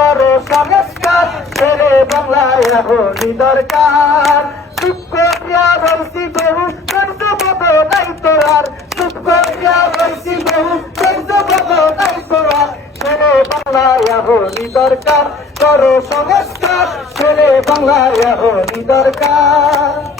করো সংস্কার ছেড়ে বাংলায় এখনই দরকার। দুঃখ দিয়া রয়েছি বহু কর্য বদ নাই তোরার। দুঃখ দিয়া রয়েছি বহু কর্য বদ নাই তোরার। ছেড়ে বাংলায় এখনই দরকার। করো সংস্কার ছেড়ে বাংলায় এখনই দরকার।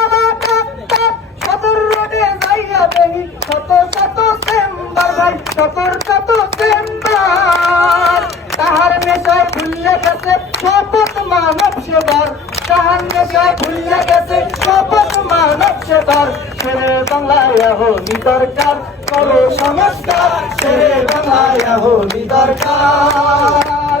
গেছে, শপথ মানব সেবার। তাহার নেশায় ভুলিয়া গেছে, শপথ মানব সেবার। ছেড়ে বাংলায় হলি দরকার করো সংস্কার। ছেড়ে বাংলায় হলি দরকার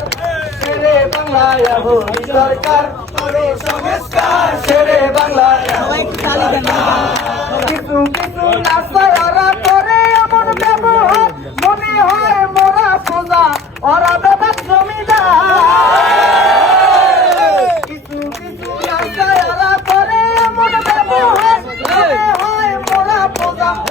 ছেড়ে বাংলায় হলি দরকার করো সংস্কার। ছেড়ে বাংলায়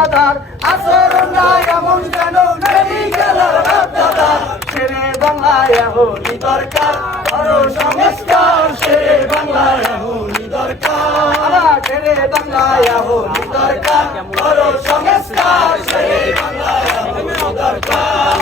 বাচ্চাদার আসর নাই এমন কেন যেন মেডিকেলের বাচ্চাদার ছেড়ে বাংলায় হলি দরকার, আরও সংস্কার। ছেড়ে বাংলায় হলি দরকার। ছেড়ে বাংলায় হলি দরকার, আরও সংস্কার। ছেড়ে বাংলায় হলি দরকার।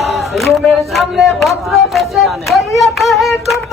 রুমের সামনে ভদ্র বসে হইয়া তাহে কম্পাউন্ডার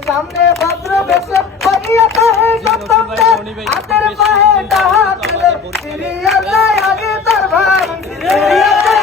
ভদ্র বেশে হইয়া তাহে কম্পাউন্ডার আদের পায়ে তাহা দেবে সিরিয়া যায় আগে তার ভাই সিরিয়া যায়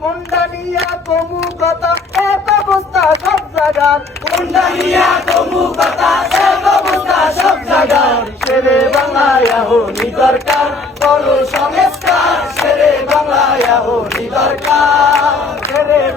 মুন্ডানিয়া কমু কথা এক অবস্থা সব জায়গার মুন্ডানিয়া কমু কথা এক অবস্থা সব জায়গার ছেড়ে বাংলায় হলি দরকার।